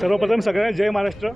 सर्वप्रथम सगळ्यांना जय महाराष्ट्र.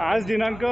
आज दिनांक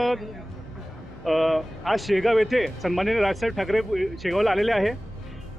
आज शेगाव येथे सन्माननीय राजसाहेब ठाकरे शेगावला आलेले आहे.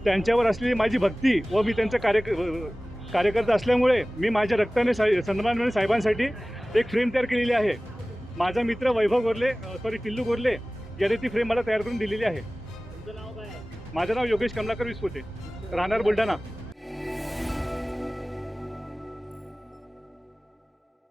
त्यांच्यावर असलेली माझी भक्ती व मी त्यांचा कार्य कार्यकर्ता असल्यामुळे मी माझ्या रक्ताने साई सन्माननीय साहेबांसाठी एक फ्रेम तयार केलेली आहे. माझा मित्र वैभव गोरले सॉरी टिल्लू गोरले याने ती फ्रेम मला तयार करून दिलेली आहे. माझं नाव योगेश कमलाकर विस्फोटे. राहणार बुलढाणा.